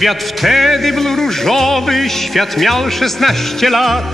Świat wtedy był różowy, świat miał szesnaście lat.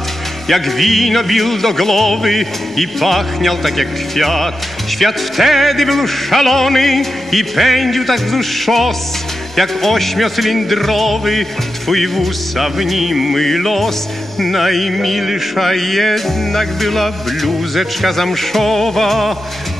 Jak wino bił do głowy i pachniał tak jak kwiat. Świat wtedy był szalony i pędził tak wzdłuż szos. Jak ośmiocylindrowy twój wóz, a w nim mój los. Najmilsza jednak była bluzeczka zamszowa,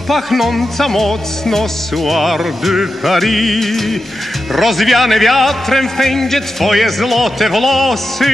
pachnąca mocno Soir de Paris. Rozwiane wiatrem w pędzie twoje złote włosy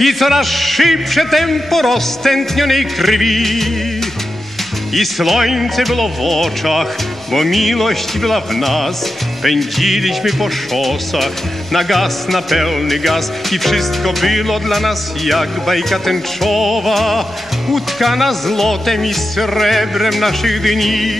i coraz szybsze tempo roztętnionej krwi. I słońce było w oczach, bo miłość była w nas. Pędziliśmy po szosach na gaz, na pełny gaz i wszystko było dla nas jak bajka tęczowa, utkana złotem i srebrem naszych dni.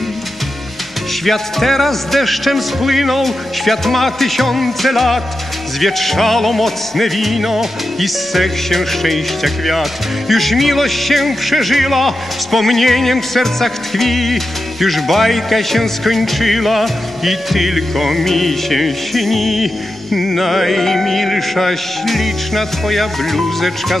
Świat teraz deszczem spłynął, świat ma tysiące lat. Zwietrzało mocne wino i sech się szczęścia kwiat. Już miłość się przeżyła, wspomnieniem w sercach tkwi. Już bajka się skończyła i tylko mi się śni. Najmilsza, śliczna twoja bluzeczka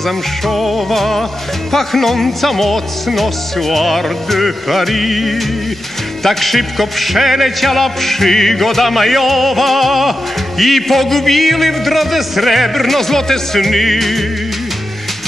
zamszowa, pachnąca mocno Soir de Paris. Tak szybko przeleciała przygoda majowa i pogubiły w drodze srebrno-złote sny.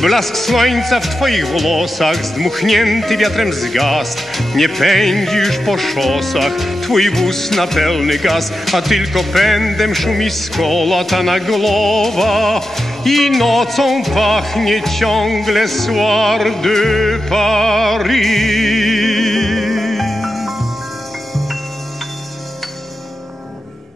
Blask słońca w twoich włosach, zdmuchnięty wiatrem zgasł. Nie pędzi już po szosach twój wóz na pełny gaz, a tylko pędem szumi skolatana głowa i nocą pachnie ciągle Soir de Paris.